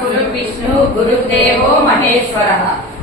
గురు విష్ణు గురుదేవో మహేశ్వర.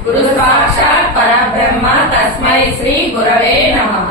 గురు సాక్షాత్ పరబ్రహ్మ తస్మై శ్రీ గురవే నమః.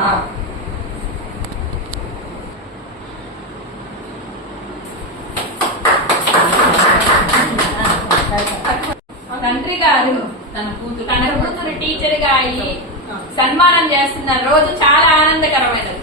తండ్రి గారు తన కూతురు తన కూతురు టీచర్గా అయ్యి సన్మానం చేస్తున్నారు రోజు చాలా ఆనందకరమైనది.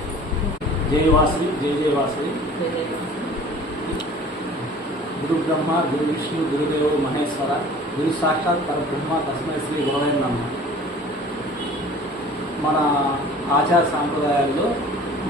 జై వాసవి జై జై వాసవి గురు బ్రహ్మ గురు విష్ణు గురుదేవుడు మహేశ్వర గురు సాక్షాత్ పరబ్రహ్మ తస్మై శ్రీ గురవే మన ఆచార సాంప్రదాయాల్లో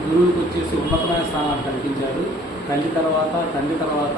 గురువుకి వచ్చేసి ఉన్నతమైన స్థానాన్ని కల్పించారు. తల్లి తర్వాత తండ్రి తర్వాత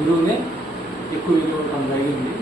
గురువునే ఎక్కువ ఇవ్వడం జరిగింది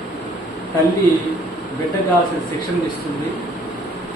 తల్లి బిడ్డకు కావాల్సిన శిక్షణ ఇస్తుంది.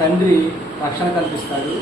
తండ్రి రక్షణ కల్పిస్తాడు.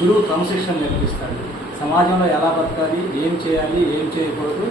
గురువు క్రమశిక్షణ నేర్పిస్తాడు. సమాజంలో ఎలా బతకాలి ఏం చేయాలి ఏం చేయకూడదు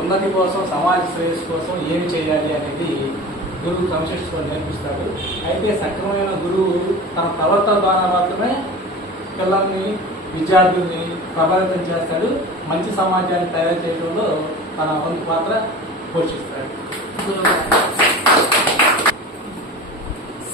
ఉన్నతి కోసం సమాజ శ్రేయస్సు కోసం ఏమి చేయాలి అనేది గురువు క్రమశిక్షణ నేర్పిస్తాడు. అయితే సక్రమైన గురువు తన ప్రవర్తన ద్వారా మాత్రమే పిల్లల్ని విద్యార్థుల్ని ప్రభావితం చేస్తాడు. మంచి సమాజాన్ని తయారు చేయడంలో తన వంతు పాత్ర పోషిస్తాడు.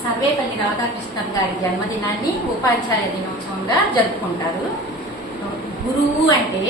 సర్వేపల్లి రాధాకృష్ణన్ గారి జన్మదినాన్ని ఉపాధ్యాయ దినోత్సవంగా జరుపుకుంటారు. గురువు అంటే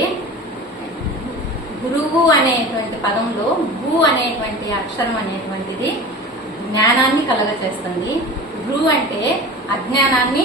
గురువు అనేటువంటి పదంలో గు అనేటువంటి అక్షరం అనేటువంటిది జ్ఞానాన్ని కలగచేస్తుంది. గు అంటే అజ్ఞానాన్ని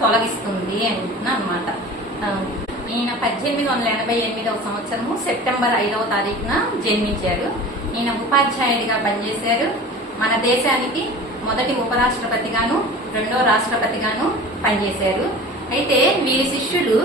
తొలగిస్తుంది అనమాట ఈయన పద్దెనిమిది వందల ఎనభై ఎనిమిదవ సంవత్సరము సెప్టెంబర్ ఐదవ తారీఖున జన్మించారు ఈయన ఉపాధ్యాయుడిగా పనిచేశారు. మన దేశానికి మొదటి ఉపరాష్ట్రపతిగాను రెండో రాష్ట్రపతిగాను పనిచేశారు. అయితే వీరి శిష్యులు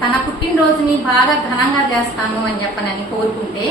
తన పుట్టినరోజుని బాగా ఘనంగా చేస్తాను అని చెప్పనని కోరుకుంటే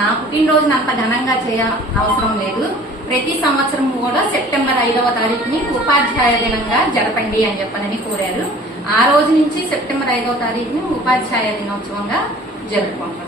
నా పుట్టినరోజుని అంత ఘనంగా చేయ అవసరం లేదు. ప్రతి సంవత్సరం కూడా సెప్టెంబర్ ఐదవ తారీఖుని ఉపాధ్యాయ దినంగా జరపండి అని చెప్పనని కోరారు. ఆ రోజు నుంచి సెప్టెంబర్ ఐదవ తారీఖుని ఉపాధ్యాయ దినోత్సవంగా జరుపుకుంటాం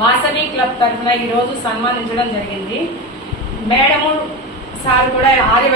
వాసవి క్లబ్ తరఫున ఈ రోజు సన్మానించడం జరిగింది. మేడము సార్ కూడా ఆర్య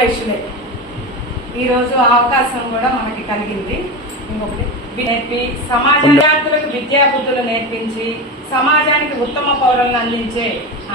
వైశ్యులే ఈ రోజు ఆ అవకాశం కూడా మనకి కలిగింది. ఇంకొకటి నేర్పి సమాజ విద్యార్థులకు విద్యా బుద్ధులు నేర్పించి సమాజానికి ఉత్తమ పౌరులను అందించే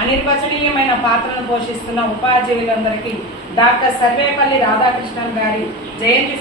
అనిర్వచనీయమైన పాత్రను పోషిస్తున్న ఉపాధ్యాయులందరికీ డాక్టర్ సర్వేపల్లి రాధాకృష్ణన్ గారి జయంతి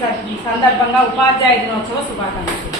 సందర్భంగా ఉపాధ్యాయ దినోత్సవ శుభాకాంక్షలు.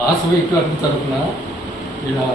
వాసవి క్లబ్ తరఫున ఇలా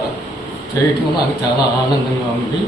చేయటం నాకు చాలా ఆనందంగా ఉంది.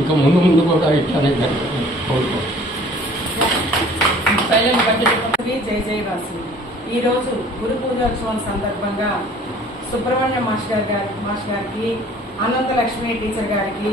ఇంకా ముందు ముందు కూడా ఇట్లానే జరగాలని కోరుకుంటున్నాను. శ్రీ జై జై జయవాసి ఈ రోజు గురు పూజోత్సవం సందర్భంగా సుబ్రహ్మణ్య మాస్టర్ గారి మాస్టర్ గారికి అనంతలక్ష్మి టీచర్ గారికి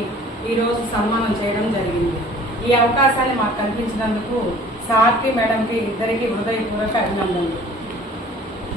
ఈరోజు సన్మానం చేయడం జరిగింది. ఈ అవకాశాన్ని మాకు కల్పించినందుకు సార్కి మేడంకి ఇద్దరికి హృదయపూర్వక అభినందనలు.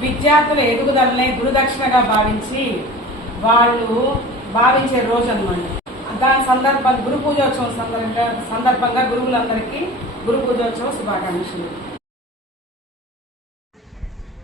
విద్యార్థుల ఎదుగుదలనే గురుదక్షిణగా భావించి వాళ్ళు భావించే రోజు అనమాట దాని సందర్భం గురు పూజోత్సవం సందర్భంగా సందర్భంగా గురువులందరికీ గురు పూజోత్సవ శుభాకాంక్షలు.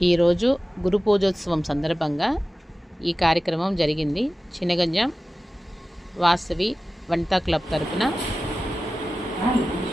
ఈరోజు గురు పూజోత్సవం సందర్భంగా ఈ కార్యక్రమం జరిగింది. చినగంజం వాసవి వనితా క్లబ్ తరపున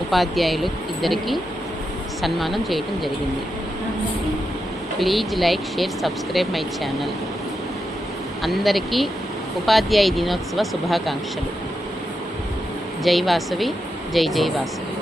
ఉపాధ్యాయులు ఇద్దరికి సన్మానం చేయటం జరిగింది. Please like share subscribe my channel. అందరికీ ఉపాధ్యాయ దినోత్సవ శుభాకాంక్షలు. జై వాసవి జై జై వాసవి.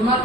tomar